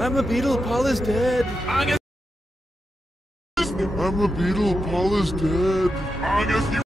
I'm a beetle. Paul is dead. I'm a beetle. Paul is dead.